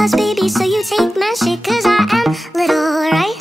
Plus, baby, so you take my shit Cause I am little, right?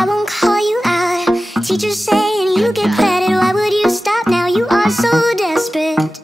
I won't call you out Teachers saying you get credit Why would you stop now? You are so desperate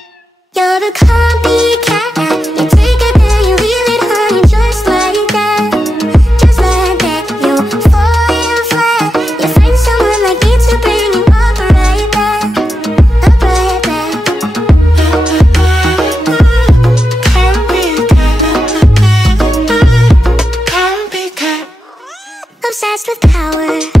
Obsessed with power.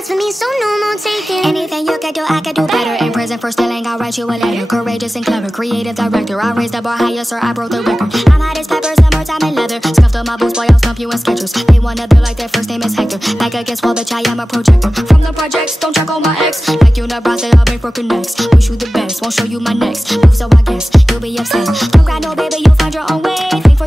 For me, so no more taking. Anything you can do, I can do better. In prison for stealing, I'll write you a letter. Courageous and clever, creative director. I raised the bar higher, sir. I broke the record. I'm hot as peppers, and more time in leather. Scuffed on my boots, boy, I'll stump you in Skechers. They wanna be like their first name is Hector. Back against wall, bitch, I am a projector. From the projects, don't check on my ex. Like you they all break broken necks. Wish you the best, won't show you my next move, so I guess you'll be obsessed. Don't cry, no, baby, you'll find your own way. Think for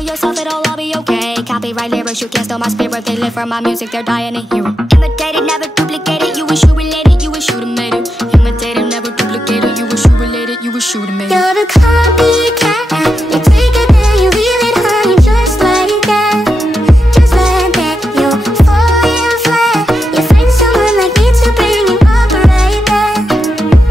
yourself, it'll all be okay. Copyright lyrics, you can't steal my spirit. They live for my music, they're dying to hear it. Imitate it, never duplicate it. You wish you related, you wish you'd have made it. Imitate never duplicate it. You wish you related, you wish have